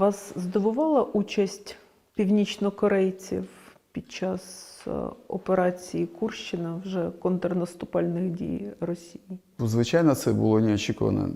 Вас здивувала участь північнокорейців під час е, операції Курщина вже контрнаступальних дій Росії? Ну, Звичайно, це було неочікувано,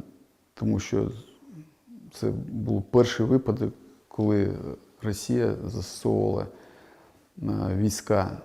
тому що це був перший випадок, коли Росія застосовувала е, війська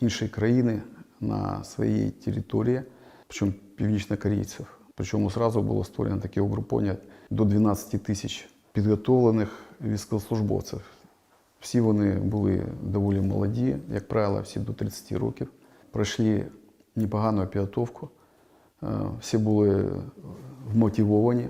іншої країни на своїй території, причому північнокорейців. Причому одразу було створено таке угруповання до 12 тисяч підготовлених військовослужбовців. Всі вони були доволі молоді, як правило, всі до 30 років. Пройшли непогану підготовку. Е, Всі були вмотивовані,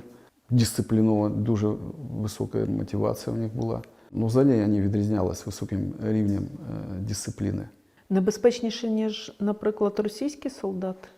дисципліновані, дуже висока мотивація у них була. Ну, взагалі вони відрізнялися високим рівнем е, дисципліни. Небезпечніше, ніж, наприклад, російські солдати?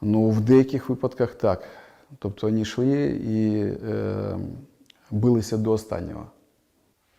Ну, в деяких випадках так. Тобто вони йшли і е, билися до останнього.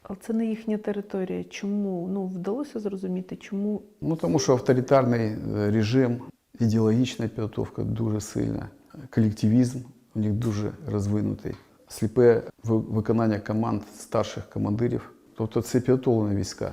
Але це не їхня територія. Чому? Ну, вдалося зрозуміти, чому Ну, тому що авторитарний е, режим, ідеологічна підготовка дуже сильна, колективізм у них дуже розвинутий, сліпе ви- виконання команд старших командирів. Тобто це підготовлені війська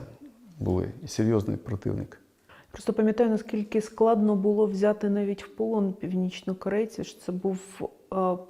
були і серйозний противник. Просто пам'ятаю, наскільки складно було взяти навіть в полон північнокорейців. що Це був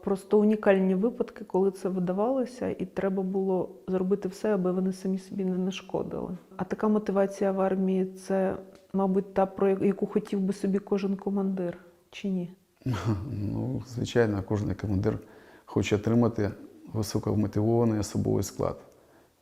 просто унікальні випадки, коли це видавалося, і треба було зробити все, аби вони самі собі не нашкодили. А така мотивація в армії це, мабуть, та, про яку хотів би собі кожен командир, чи ні? Ну, звичайно, кожен командир хоче отримати високовмотивований особовий склад,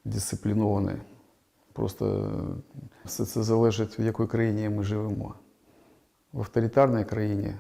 дисциплінований. Просто е, все це залежить, в якій країні ми живемо. В авторитарній країні,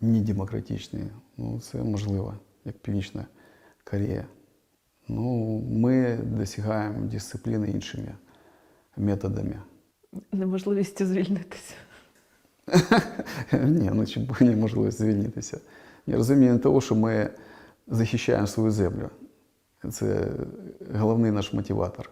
ні демократичній, ну, це можливо, як Північна Корея. Ну, ми досягаємо дисципліни іншими методами. Неможливістю звільнитися. Ні, ну чи була можливість звільнитися. Я розумію того, що ми захищаємо свою землю. Це головний наш мотиватор.